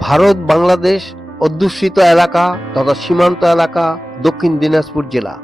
ভারত, বাংলাদেশ, অধ্যুষিত এলাকা তথা সীমান্ত এলাকা, দক্ষিণ দিনাজপুর জেলা।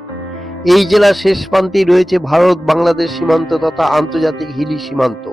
এই জেলার শেষ প্রান্তেই রয়েছে ভারত, বাংলাদেশ সীমান্ত তথা আন্তর্জাতিক হিলি সীমান্ত।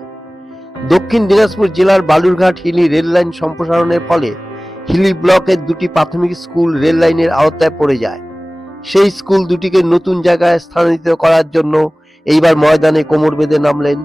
দক্ষিণ দিনাজপুর জেলার বালুরঘাট হিলি রেল লাইন সম্প্রসারণের ফলে হিলি ব্লকের দুটি প্রাথমিক স্কুল রেল লাইনের আওতায় পড়ে যায়। সেই স্কুল দুটিকে নতুন জায়গায় স্থানান্তরিত করার জন্য এইবার ময়দানে কোমর বেঁধে নামলেন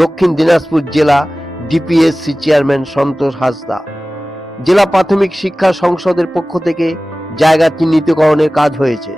দক্ষিণ দিনাজপুর জেলা ডিপিএসসি চেয়ারম্যান সন্তোষ হাসদা। জেলা প্রাথমিক শিক্ষা সংসদের পক্ষ থেকে জায়গা চিহ্নিতকরণের কাজ হয়েছে।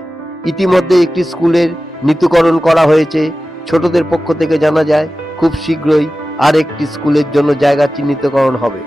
ইতিমধ্যে একটি স্কুলের নিত্যকরণ করা হয়েছে। ছোটদের পক্ষ থেকে জানা যায়, খুব শীঘ্রই আর একটি স্কুলের জন্য জায়গা চিহ্নিতকরণ হবে।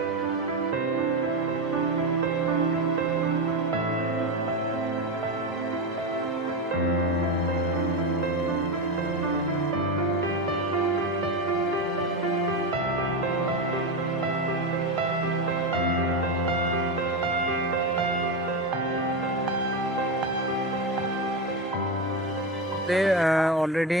অলরেডি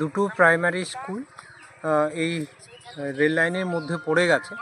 দুটো প্রাইমারি স্কুল এই রেল লাইনের মধ্যে পড়ে গেছে।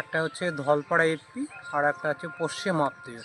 একটা হচ্ছে ধলপাড়া এপি আর একটা হচ্ছে পশ্চিম আত্মীয়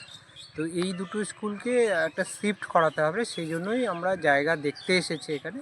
তো এই দুটো স্কুলকে একটা শিফট করাতে হবে, সেই জন্যই আমরা জায়গা দেখতে এসেছি এখানে।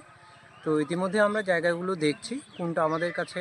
তো ইতিমধ্যে আমরা জায়গাগুলো দেখছি, কোনটা আমাদের কাছে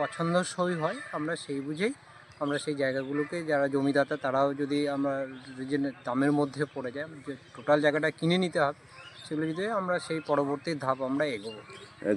পছন্দসই হয়, আমরা সেই বুঝেই আমরা সেই জায়গাগুলোকে, যারা জমিদাতা তারাও যদি আমরা দামের মধ্যে পড়ে যায় টোটাল জায়গাটা কিনে নিতে হবে সেগুলো যদি আমরা সেই পরবর্তী ধাপ আমরা এগোবো।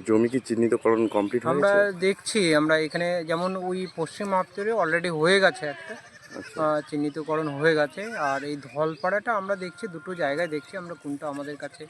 জমি কি চিহ্নিতকরণ কমপ্লিট আমরা দেখছি আমরা এখানে যেমন ওই পশ্চিম আপ্তরে অলরেডি হয়ে গেছে একটা আচ্ছা। চিহ্নিতকরণ হয়ে গেছে। আর এই ধলপাড়াটা আমরা দেখছি দুটো জায়গায় দেখছি আমরা কোনটা আমাদের কাছে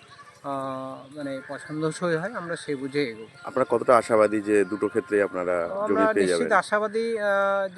মানে পছন্দসই হয় আমরা সে বুঝে এগোবো। আপনারা কতটা আশাবাদী যে দুটো ক্ষেত্রে আপনারা জমি পেয়ে যাবেন? নিশ্চিত আশাবাদী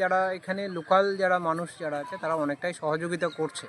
যারা এখানে লোকাল যারা মানুষ যারা আছে তারা অনেকটাই সহযোগিতা করছে।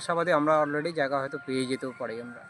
আশাবাদী আমরা অলরেডি জায়গা হয়তো পেয়ে যেতেও পারি আমরা।